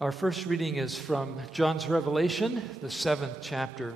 Our first reading is from John's Revelation, the seventh chapter.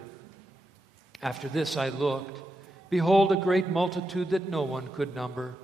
After this I looked. Behold, a great multitude that no one could number,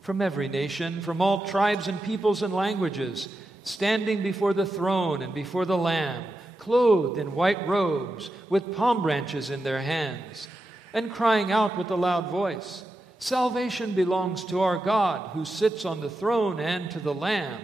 from every nation, from all tribes and peoples and languages, standing before the throne and before the Lamb, clothed in white robes, with palm branches in their hands, and crying out with a loud voice Salvation belongs to our God, who sits on the throne, and to the Lamb.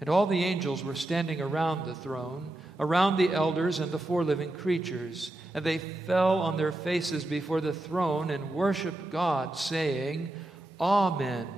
And all the angels were standing around the throne, around the elders and the four living creatures. And they fell on their faces before the throne and worshiped God, saying, Amen.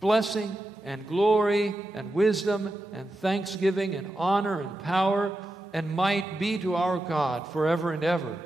Blessing and glory and wisdom and thanksgiving and honor and power and might be to our God forever and ever.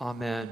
Amen.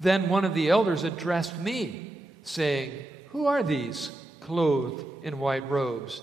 Then one of the elders addressed me, saying, Who are these clothed in white robes?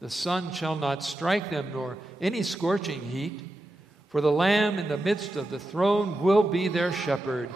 The sun shall not strike them, nor any scorching heat. For the Lamb in the midst of the throne will be their shepherd,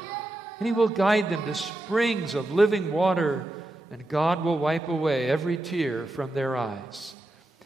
and he will guide them to springs of living water, and God will wipe away every tear from their eyes.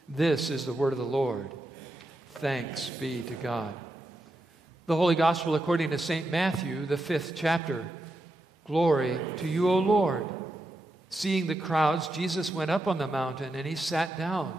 This is the word of the Lord. Thanks be to God. The Holy Gospel according to St. Matthew, the fifth chapter. Glory to you, O Lord. Seeing the crowds, Jesus went up on the mountain and he sat down.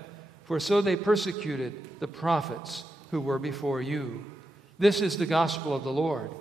For so they persecuted the prophets who were before you. This is the gospel of the Lord.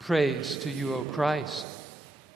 Praise to you, O Christ.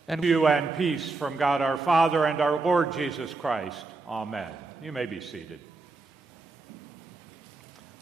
And you and peace from God our Father and our Lord Jesus Christ. Amen. You may be seated.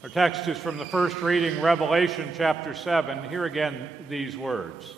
Our text is from the first reading, Revelation chapter 7. Here again, these words.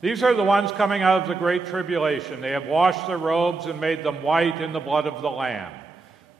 These are the ones coming out of the great tribulation. They have washed their robes and made them white in the blood of the Lamb.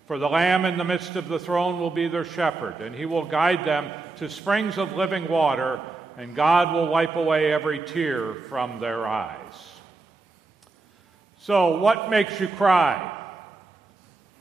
For the Lamb in the midst of the throne will be their shepherd, and he will guide them to springs of living water, and God will wipe away every tear from their eyes. So, what makes you cry?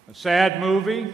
A sad movie?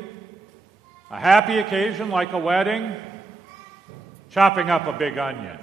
A happy occasion like a wedding? Chopping up a big onion?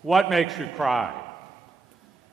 What makes you cry?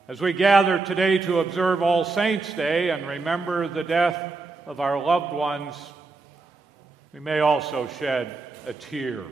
As we gather today to observe All Saints' Day and remember the death of our loved ones, we may also shed a tear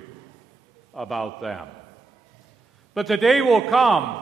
about them. But the day will come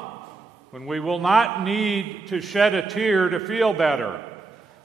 when we will not need to shed a tear to feel better.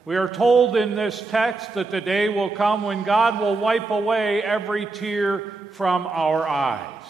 We are told in this text that the day will come when God will wipe away every tear from our eyes.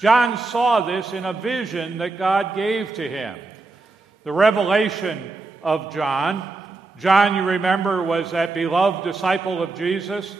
John saw this in a vision that God gave to him. The revelation of John. John, you remember, was that beloved disciple of Jesus,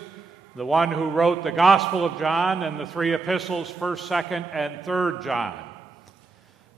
the one who wrote the Gospel of John and the three epistles, 1st, 2nd, and 3rd John.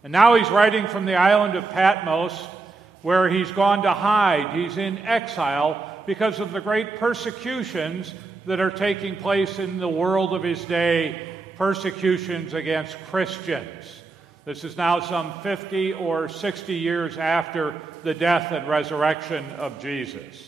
And now he's writing from the island of Patmos, where he's gone to hide. He's in exile because of the great persecutions that are taking place in the world of his day persecutions against Christians. This is now some 50 or 60 years after the death and resurrection of Jesus.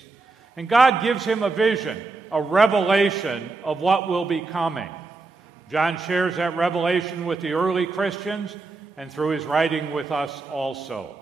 And God gives him a vision, a revelation of what will be coming. John shares that revelation with the early Christians, and through his writing with us also.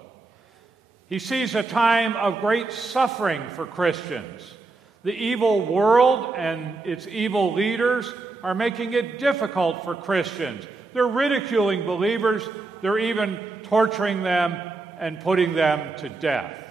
He sees a time of great suffering for Christians. The evil world and its evil leaders are making it difficult for Christians. They're ridiculing believers, they're even torturing them and putting them to death.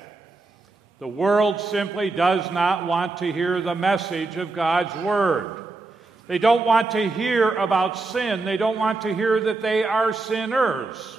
The world simply does not want to hear the message of God's Word. They don't want to hear about sin. They don't want to hear that they are sinners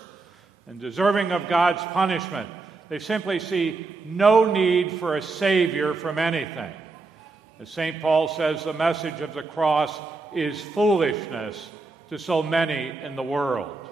and deserving of God's punishment. They simply see no need for a Savior from anything. As St. Paul says, the message of the cross is foolishness to so many in the world.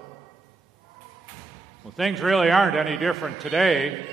Well, things really aren't any different today.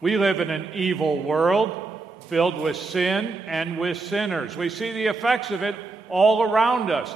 We live in an evil world filled with sin and with sinners. We see the effects of it all around us.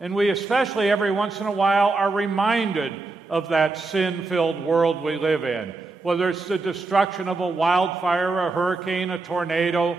And we, especially every once in a while, are reminded of that sin filled world we live in. Whether it's the destruction of a wildfire, a hurricane, a tornado,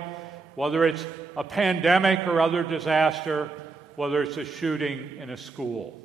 whether it's a pandemic or other disaster, whether it's a shooting in a school,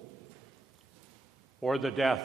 or the death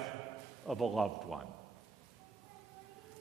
of a loved one.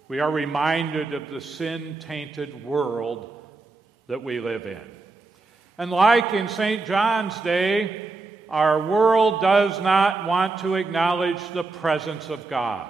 We are reminded of the sin tainted world that we live in. And like in St. John's day, our world does not want to acknowledge the presence of God.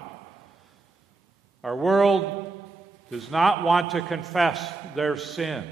Our world does not want to confess their sins.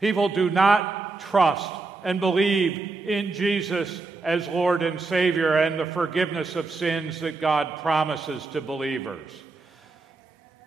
People do not trust and believe in Jesus as Lord and Savior and the forgiveness of sins that God promises to believers.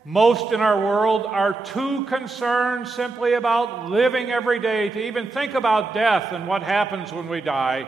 Most in our world are too concerned simply about living every day to even think about death and what happens when we die,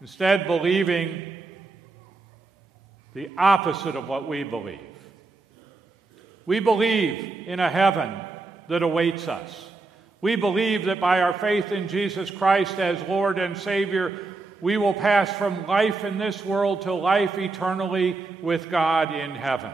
instead, believing the opposite of what we believe. We believe in a heaven that awaits us. We believe that by our faith in Jesus Christ as Lord and Savior, we will pass from life in this world to life eternally with God in heaven.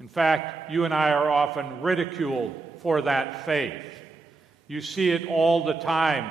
In fact, you and I are often ridiculed for that faith. You see it all the time,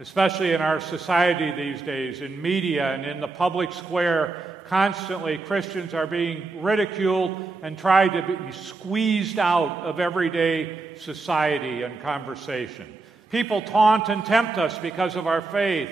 especially in our society these days, in media and in the public square. Constantly, Christians are being ridiculed and tried to be squeezed out of everyday society and conversation. People taunt and tempt us because of our faith.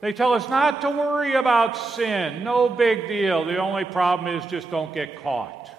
They tell us not to worry about sin, no big deal. The only problem is just don't get caught.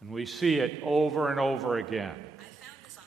And we see it over and over again.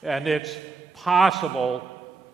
And it's possible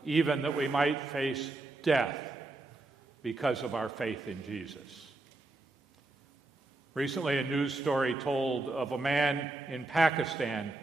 even that we might face death because of our faith in Jesus. Recently, a news story told of a man in Pakistan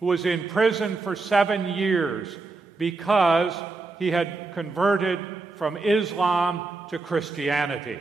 who was in prison for seven years because he had converted from Islam to Christianity.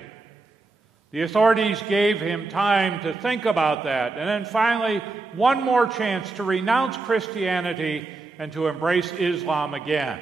The authorities gave him time to think about that, and then finally, one more chance to renounce Christianity and to embrace Islam again.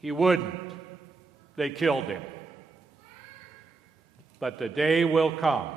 He wouldn't. They killed him. But the day will come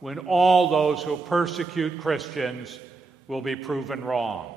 when all those who persecute Christians will be proven wrong.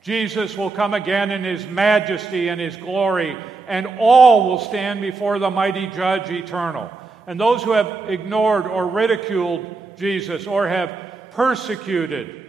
Jesus will come again in his majesty and his glory, and all will stand before the mighty judge eternal. And those who have ignored or ridiculed Jesus or have persecuted,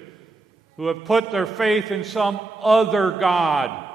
who have put their faith in some other God,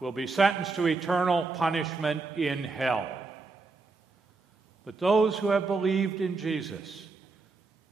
will be sentenced to eternal punishment in hell. But those who have believed in Jesus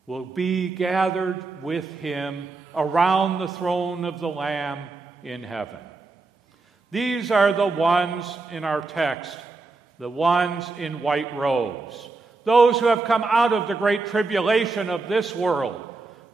will be gathered with him around the throne of the Lamb in heaven. These are the ones in our text, the ones in white robes those who have come out of the great tribulation of this world,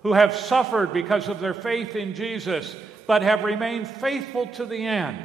who have suffered because of their faith in Jesus, but have remained faithful to the end,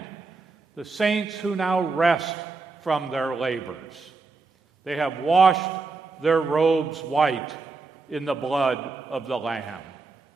the saints who now rest from their labors. They have washed their robes white in the blood of the Lamb.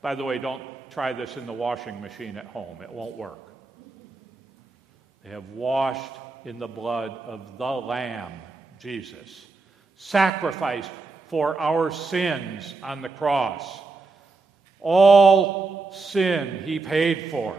By the way, don't try this in the washing machine at home, it won't work. They have washed in the blood of the Lamb, Jesus sacrificed for our sins on the cross. All sin he paid for.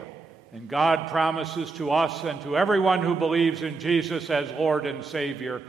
And God promises to us and to everyone who believes in Jesus as Lord and Savior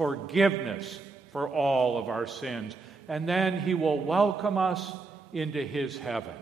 forgiveness for all of our sins. And then he will welcome us into his heaven,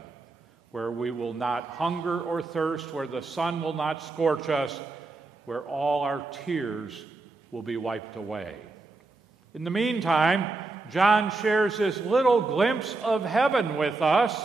where we will not hunger or thirst, where the sun will not scorch us, where all our tears will be wiped away. In the meantime, John shares this little glimpse of heaven with us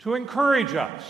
to encourage us.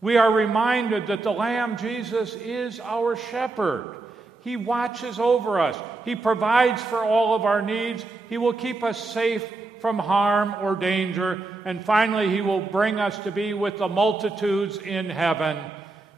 We are reminded that the Lamb Jesus is our shepherd. He watches over us, He provides for all of our needs, He will keep us safe from harm or danger, and finally, He will bring us to be with the multitudes in heaven,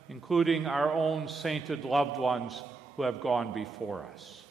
including our own sainted loved ones who have gone before us.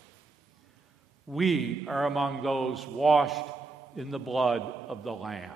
We are among those washed in the blood of the Lamb.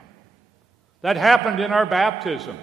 That happened in our baptism.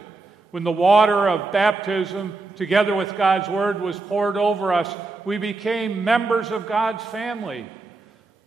When the water of baptism, together with God's word, was poured over us, we became members of God's family.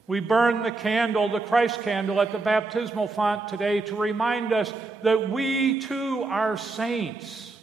We burn the candle, the Christ candle, at the baptismal font today to remind us that we too are saints,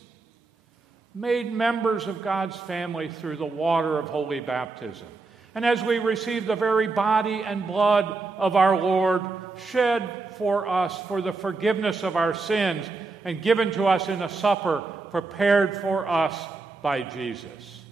made members of God's family through the water of holy baptism. And as we receive the very body and blood of our Lord shed for us for the forgiveness of our sins and given to us in a supper prepared for us by Jesus.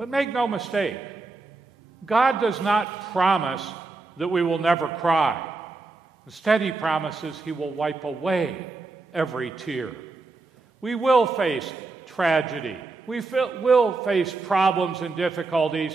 But make no mistake, God does not promise that we will never cry. Instead, He promises He will wipe away every tear. We will face tragedy. We will face problems and difficulties.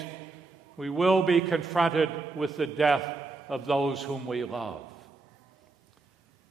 We will be confronted with the death of those whom we love.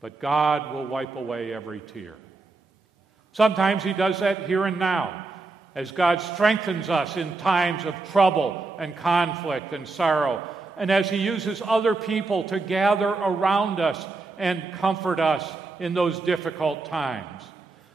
But God will wipe away every tear. Sometimes He does that here and now, as God strengthens us in times of trouble and conflict and sorrow, and as He uses other people to gather around us and comfort us in those difficult times.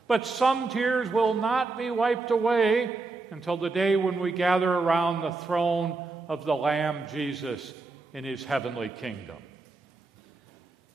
But some tears will not be wiped away until the day when we gather around the throne of the Lamb Jesus in His heavenly kingdom.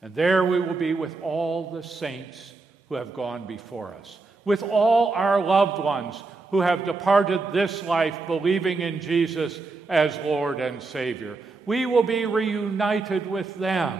And there we will be with all the saints who have gone before us, with all our loved ones who have departed this life believing in Jesus as Lord and Savior. We will be reunited with them.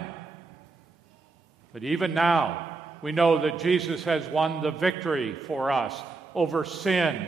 But even now, we know that Jesus has won the victory for us over sin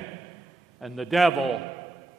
and the devil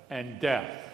and death.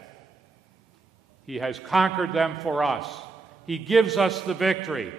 He has conquered them for us. He gives us the victory.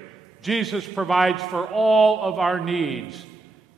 Jesus provides for all of our needs,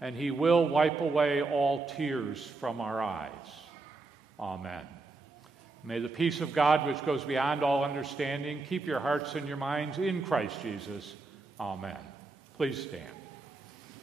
and He will wipe away all tears from our eyes. Amen. May the peace of God, which goes beyond all understanding, keep your hearts and your minds in Christ Jesus. Amen. Please stand.